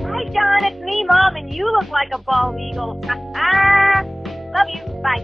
Hi, John. It's me, Mom, and you look like a bald eagle. Love you. Bye.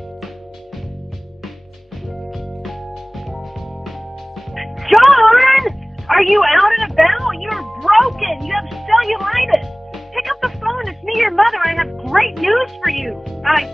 John! Are you out and about? You're broken. You have cellulitis. Pick up the phone. It's me, your mother. I have great news for you. Bye.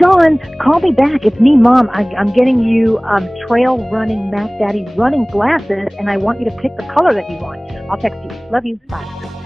John, call me back. It's me, Mom. I, I'm getting you um, trail running Mac Daddy running glasses, and I want you to pick the color that you want. I'll text you. Love you. Bye.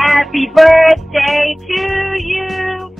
Happy birthday to you.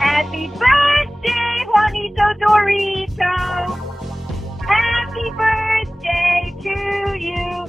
Happy birthday, Juanito Dorito. Happy birthday to you.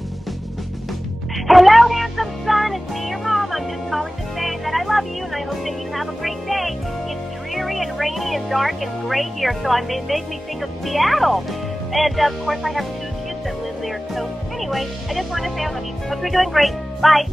Hello, handsome son. It's me, your mom. I'm just calling to say that I love you and I hope that you have a great day. It's dreary and rainy and dark and gray here, so it made me think of Seattle. And of course, I have two kids that live there. So anyway, I just wanted to say I love you. Hope you're doing great. Bye.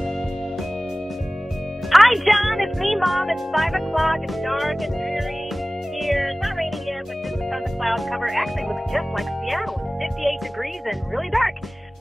Hi, John. It's me, Mom. It's 5 o'clock. It's dark and dreary here. It's not raining yet, but just because the cloud cover actually looks just like Seattle. It's 58 degrees and really dark.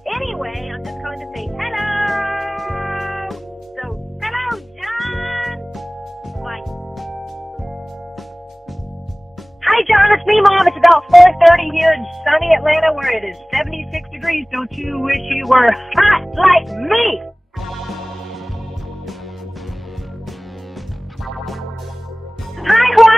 Anyway, I'm just calling to say hello. So, hello, John. Bye. Hi, John. It's me, Mom. It's about 4:30 here in sunny Atlanta, where it is 76 degrees. Don't you wish you were hot like me?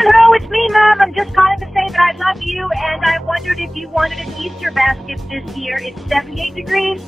Juanjo. It's me, Mom. I'm just calling to say that I love you, and I wondered if you wanted an Easter basket this year. It's 78 degrees,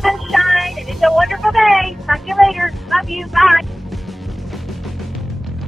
sunshine, and it's a wonderful day. Talk to you later. Love you. Bye.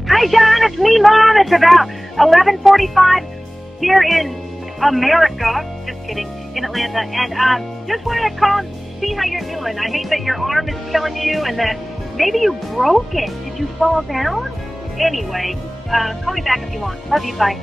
Hi, John. It's me, Mom. It's about 11:45 here in America. Just kidding, in Atlanta, and um, just wanted to call and see how you're doing. I hate that your arm is killing you, and that maybe you broke it. Did you fall down? Anyway, uh, call me back if you want. Love you. Bye.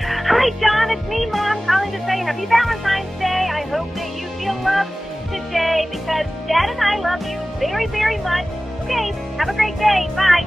Hi, John. It's me, Mom, calling to say Happy Valentine's Day. I hope that you feel loved today because Dad and I love you very, very much. Okay, have a great day. Bye.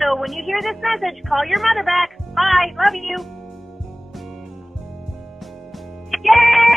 So when you hear this message, call your mother back. Bye. Love you. Yay,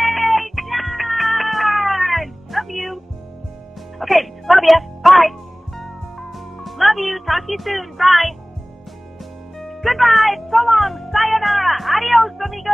Love you. Bye. Love you. Talk to you soon. Bye. Goodbye. So long. Sayonara. Adios, amigo.